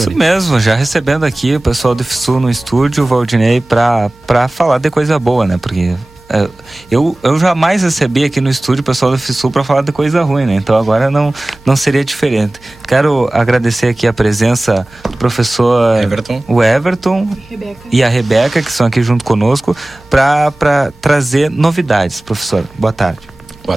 Isso mesmo, já recebendo aqui o pessoal do FSU no estúdio, o Valdinei, para falar de coisa boa, né? Porque é, eu, eu jamais recebi aqui no estúdio o pessoal do FISUL para falar de coisa ruim, né? Então agora não, não seria diferente. Quero agradecer aqui a presença do professor Everton, o Everton Rebeca. e a Rebeca, que estão aqui junto conosco, para trazer novidades. Professor, boa tarde. Boa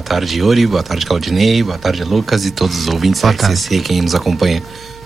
tarde, Yuri. Boa tarde, Claudinei. Boa tarde, Lucas e todos os ouvintes da RCC, quem nos acompanha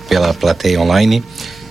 pela plateia online.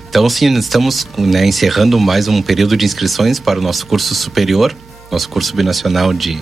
Então, sim, estamos né, encerrando mais um período de inscrições para o nosso curso superior nosso curso binacional de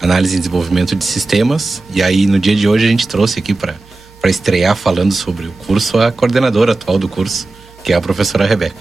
análise e desenvolvimento de sistemas. E aí, no dia de hoje, a gente trouxe aqui para estrear falando sobre o curso a coordenadora atual do curso, que é a professora Rebeca.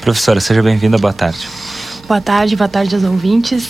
Professora, seja bem-vinda, boa tarde. Boa tarde, boa tarde aos ouvintes.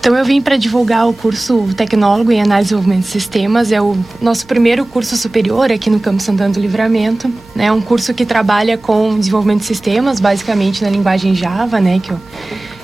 Então eu vim para divulgar o curso Tecnólogo em Análise e Desenvolvimento de Sistemas. É o nosso primeiro curso superior aqui no Campo Santana do Livramento. É né? um curso que trabalha com desenvolvimento de sistemas, basicamente na linguagem Java, né? Que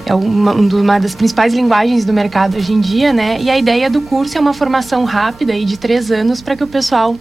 é uma, uma das principais linguagens do mercado hoje em dia, né? E a ideia do curso é uma formação rápida aí de três anos para que o pessoal uh,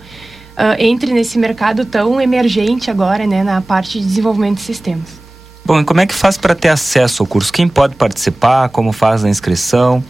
entre nesse mercado tão emergente agora, né? Na parte de desenvolvimento de sistemas. Bom, e como é que faz para ter acesso ao curso? Quem pode participar? Como faz a inscrição?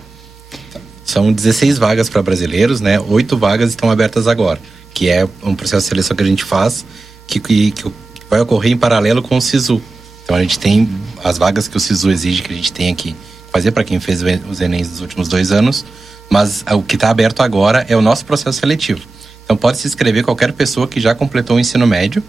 São 16 vagas para brasileiros, né? Oito vagas estão abertas agora, que é um processo de seleção que a gente faz que, que, que vai ocorrer em paralelo com o SISU, então a gente tem as vagas que o SISU exige que a gente tenha que fazer para quem fez os Enems nos últimos dois anos, mas o que está aberto agora é o nosso processo seletivo. Então pode se inscrever qualquer pessoa que já completou o ensino médio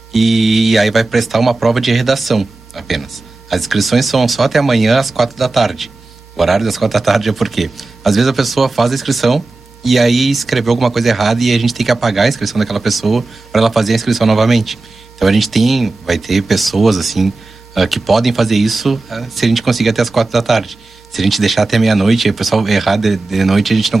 e aí vai prestar uma prova de redação apenas. As inscrições são só até amanhã às quatro da tarde. O horário das quatro da tarde é porque às vezes a pessoa faz a inscrição e aí escreveu alguma coisa errada e a gente tem que apagar a inscrição daquela pessoa para ela fazer a inscrição novamente. Então a gente tem, vai ter pessoas assim uh, que podem fazer isso uh, se a gente conseguir até as quatro da tarde. Se a gente deixar até meia-noite, aí o pessoal errar de, de, noite, a gente não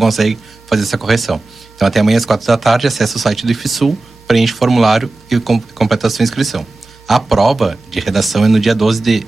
consegue fazer essa correção. Então até amanhã às quatro da tarde, acessa o site do IFSUL, preenche o formulário e com, completa a sua inscrição. A prova de redação é no dia 12 de.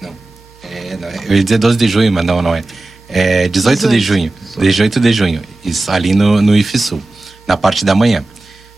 Não. É, não é, eu ia dizer 12 de junho, mas não, não é. É 18, 18. de junho. 18 de junho. Isso, ali no, no IFSUL, na parte da manhã.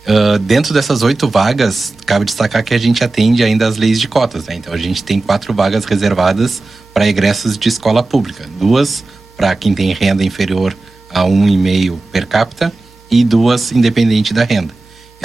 Uh, dentro dessas oito vagas, cabe destacar que a gente atende ainda as leis de cotas, né? Então a gente tem quatro vagas reservadas para egressos de escola pública, duas para quem tem renda inferior a um e meio per capita e duas independente da renda.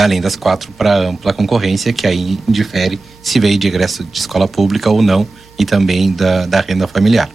Além das quatro para ampla concorrência, que aí difere se veio de egresso de escola pública ou não, e também da, da renda familiar.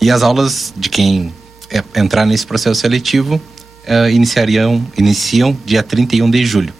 E as aulas de quem é, entrar nesse processo seletivo uh, iniciariam, iniciam dia 31 de julho.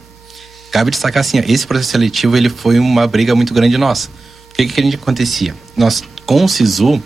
Cabe destacar assim, esse processo seletivo ele foi uma briga muito grande nossa. O que, que a gente acontecia? Nós, com o SISU,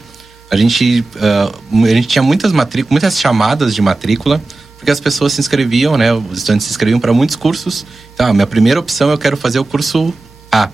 a gente, uh, a gente tinha muitas matrículas, muitas chamadas de matrícula, porque as pessoas se inscreviam, né? Os estudantes se inscreviam para muitos cursos. Então, a minha primeira opção eu quero fazer o curso A.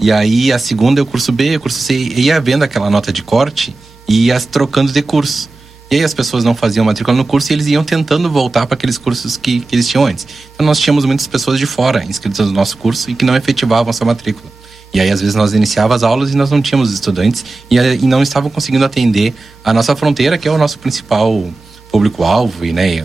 E aí a segunda é o curso B, o curso C. E ia vendo aquela nota de corte e ia trocando de curso. E aí as pessoas não faziam matrícula no curso e eles iam tentando voltar para aqueles cursos que, que eles tinham antes. Então nós tínhamos muitas pessoas de fora inscritas no nosso curso e que não efetivavam essa matrícula. E aí às vezes nós iniciávamos as aulas e nós não tínhamos estudantes e, e não estavam conseguindo atender a nossa fronteira, que é o nosso principal público-alvo e, né,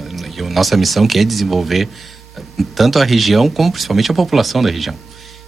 a nossa missão que é desenvolver tanto a região como principalmente a população da região.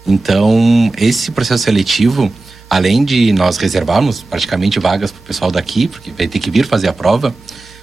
Então, esse processo seletivo, além de nós reservarmos praticamente vagas para o pessoal daqui, porque vai ter que vir fazer a prova,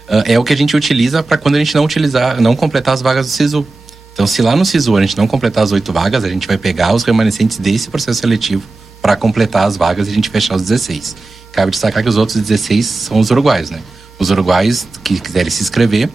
uh, é o que a gente utiliza para quando a gente não utilizar, não completar as vagas do SISU. Então, se lá no SISU a gente não completar as oito vagas, a gente vai pegar os remanescentes desse processo seletivo para completar as vagas e a gente fechar os 16. Cabe destacar que os outros 16 são os uruguaios, né? Os uruguaios que quiserem se inscrever,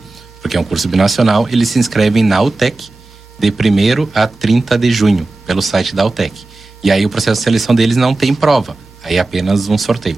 porque é um curso binacional, eles se inscrevem na UTEC de 1 a 30 de junho, pelo site da UTEC. E aí o processo de seleção deles não tem prova, aí é apenas um sorteio.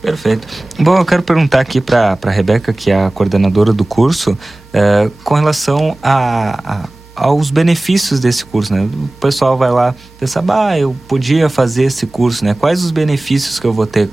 Perfeito. Bom, eu quero perguntar aqui para a Rebeca, que é a coordenadora do curso, é, com relação a, a, aos benefícios desse curso, né? O pessoal vai lá pensar, bah, eu podia fazer esse curso, né? Quais os benefícios que eu vou ter,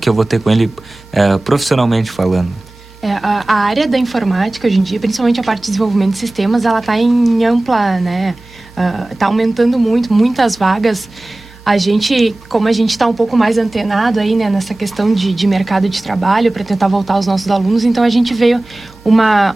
que eu vou ter com ele é, profissionalmente falando? É, a, a, área da informática hoje em dia, principalmente a parte de desenvolvimento de sistemas, ela está em ampla, né? está ah, uh, aumentando muito, muitas vagas. A gente, como a gente está um pouco mais antenado aí, né, nessa questão de, de mercado de trabalho para tentar voltar os nossos alunos, então a gente veio uma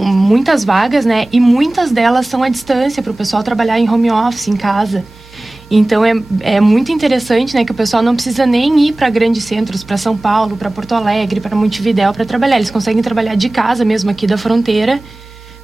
muitas vagas, né, e muitas delas são à distância para o pessoal trabalhar em home office, em casa. Então é, é muito interessante, né, que o pessoal não precisa nem ir para grandes centros, para São Paulo, para Porto Alegre, para Montevidéu para trabalhar. Eles conseguem trabalhar de casa mesmo aqui da fronteira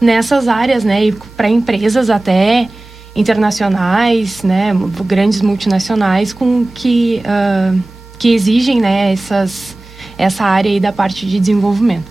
nessas áreas, né, e para empresas até internacionais, né, grandes multinacionais com que uh, que exigem, né, essas essa área aí da parte de desenvolvimento.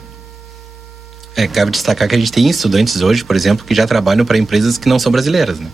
É, cabe destacar que a gente tem estudantes hoje, por exemplo, que já trabalham para empresas que não são brasileiras, né?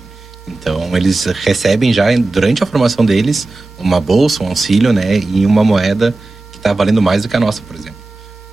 Então, eles recebem já, durante a formação deles, uma bolsa, um auxílio, né? Em uma moeda que está valendo mais do que a nossa, por exemplo.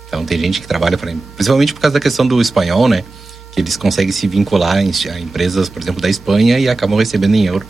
Então, tem gente que trabalha para... Principalmente por causa da questão do espanhol, né? Que eles conseguem se vincular a empresas, por exemplo, da Espanha e acabam recebendo em euro.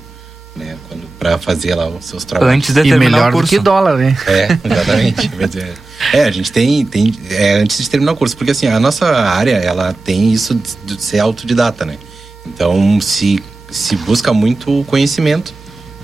Né, para fazer lá os seus trabalhos. Antes de terminar e melhor o curso. do que dólar, né? É, exatamente. é, a gente tem, tem é, antes de terminar o curso, porque assim, a nossa área, ela tem isso de, de ser autodidata, né? Então, se se busca muito conhecimento,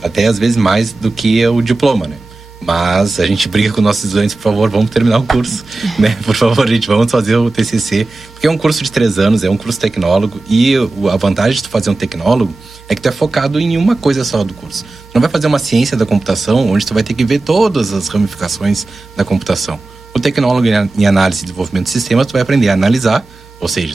até às vezes mais do que o diploma, né? Mas a gente briga com nossos estudantes, por favor, vamos terminar o curso, né? Por favor, gente, vamos fazer o TCC, porque é um curso de três anos, é um curso tecnólogo e a vantagem de tu fazer um tecnólogo é que tu é focado em uma coisa só do curso. Tu não vai fazer uma ciência da computação, onde tu vai ter que ver todas as ramificações da computação. O tecnólogo em análise e desenvolvimento de sistemas, tu vai aprender a analisar, ou seja,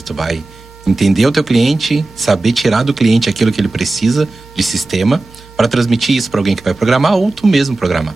tu vai entender o teu cliente, saber tirar do cliente aquilo que ele precisa de sistema para transmitir isso para alguém que vai programar ou tu mesmo programar.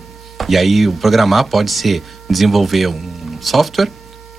E aí o programar pode ser desenvolver um software,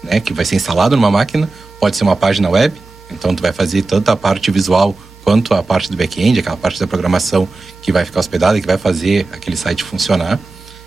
né, que vai ser instalado numa máquina, pode ser uma página web, então tu vai fazer tanto a parte visual quanto a parte do back-end, aquela parte da programação que vai ficar hospedada que vai fazer aquele site funcionar.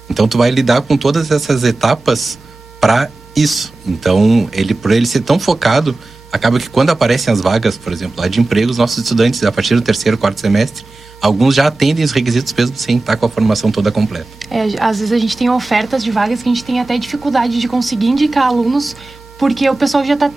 Então tu vai lidar com todas essas etapas para isso. Então, ele por ele ser tão focado, acaba que quando aparecem as vagas, por exemplo, lá de emprego, os nossos estudantes, a partir do terceiro, quarto semestre, alguns já atendem os requisitos mesmo sem estar com a formação toda completa. É, às vezes a gente tem ofertas de vagas que a gente tem até dificuldade de conseguir indicar alunos, porque o pessoal já está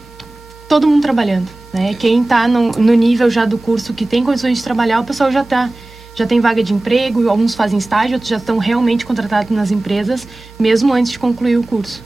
todo mundo trabalhando. Né? Quem está no, no, nível já do curso que tem condições de trabalhar, o pessoal já está já tem vaga de emprego, alguns fazem estágio, outros já estão realmente contratados nas empresas, mesmo antes de concluir o curso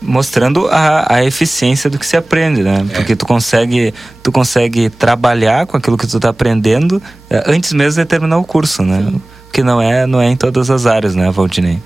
mostrando a, a eficiência do que se aprende, né? É. Porque tu consegue, tu consegue trabalhar com aquilo que tu está aprendendo é, antes mesmo de terminar o curso, né? Sim. Que não é, não é em todas as áreas, né, Valdinei?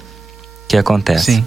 Que acontece. Sim.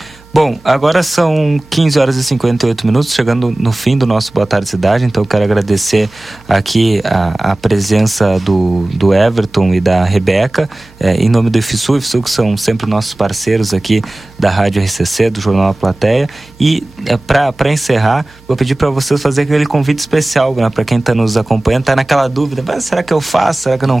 Bom, agora são 15 horas e 58 minutos, chegando no fim do nosso Boa Tarde Cidade, então eu quero agradecer aqui a, a presença do, do Everton e da Rebeca, é, em nome do IFSU, IFSU que são sempre nossos parceiros aqui da Rádio RCC, do Jornal A Plateia, e é, para encerrar, vou pedir para vocês fazer aquele convite especial né, para quem está nos acompanhando, está naquela dúvida, mas será que eu faço, será que eu não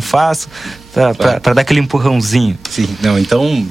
faço? Para dar aquele empurrãozinho. Sim, não, então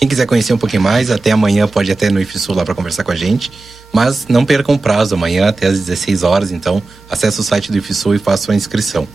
quem quiser conhecer um pouquinho mais, até amanhã pode até no IFSU lá para conversar com a gente. Mas não percam o prazo, amanhã até às 16 horas, então acesse o site do IFSU e faça sua inscrição.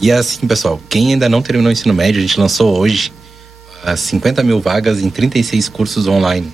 E é assim, pessoal, quem ainda não terminou o ensino médio, a gente lançou hoje as 50 mil vagas em 36 cursos online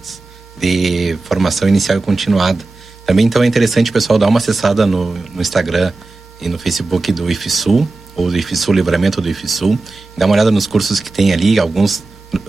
de formação inicial e continuada. Também então é interessante, pessoal, dar uma acessada no, no Instagram e no Facebook do IFSU, ou do IFSU Livramento do IFSU. Dá uma olhada nos cursos que tem ali, alguns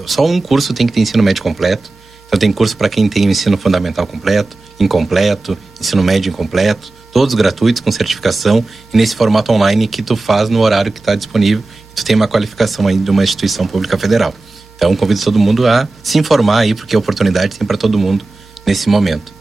só um curso tem que ter ensino médio completo. Então tem curso para quem tem o ensino fundamental completo, incompleto, ensino médio incompleto, todos gratuitos com certificação e nesse formato online que tu faz no horário que está disponível. Tu tem uma qualificação aí de uma instituição pública federal. Então convido todo mundo a se informar aí porque a oportunidade tem para todo mundo nesse momento.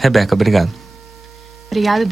Rebeca, obrigado. Obrigada,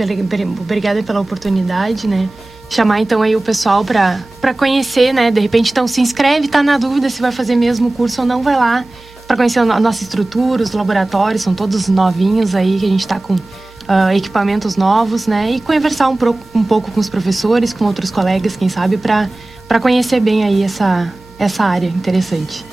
obrigada pela oportunidade, né? Chamar então aí o pessoal para conhecer, né? De repente, então se inscreve, tá na dúvida se vai fazer mesmo o curso ou não, vai lá para conhecer a nossa estrutura, os laboratórios, são todos novinhos aí, que a gente está com uh, equipamentos novos, né? E conversar um, pro, um pouco com os professores, com outros colegas, quem sabe, para conhecer bem aí essa, essa área interessante.